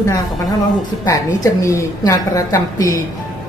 ถุนายน2568 นี้จะมีงานประจำปี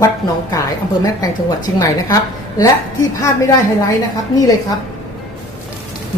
วัดหนองกายอำเภอแม่แตงจังหวัดเชียงใหม่นะครับ และที่พลาดไม่ได้ไฮไลท์นะครับ นี่เลยครับ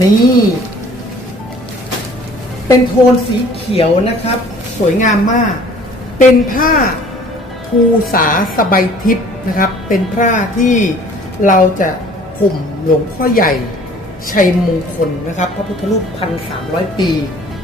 นี่ เป็นโทนสีเขียวนะครับ สวยงามมาก เป็นผ้าภูษาสบายทิพย์นะครับ เป็นผ้าที่เราจะห่มหลวงพ่อใหญ่ชัยมงคลนะครับ พระพุทธรูปพันสามร้อยปี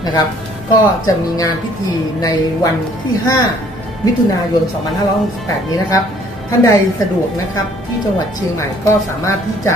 นะครับ ก็จะมีงานพิธีในวันที่ 5 มิถุนายน 2568 นี้นะครับ ท่านใดสะดวกนะครับที่จังหวัดเชียงใหม่ก็สามารถที่จะ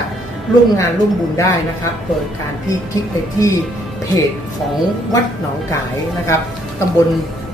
ร่วมงานร่วมบุญได้นะครับ โดยการที่คลิกไปที่เพจของวัดหนองกายนะครับตำบล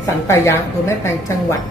สันปายางอำเภอแม่แตงจังหวัด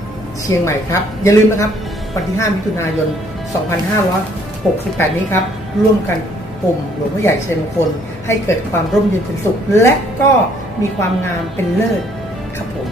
เชียงใหม่ครับ อย่าลืมนะครับวันที่ 5 มิถุนายน 2568 นี้ครับ ร่วมกัน กลุ่มหลวงพ่อใหญ่เชียมงคลให้เกิดความร่มเย็นเป็นสุข และก็มีความงามเป็นเลิศครับผม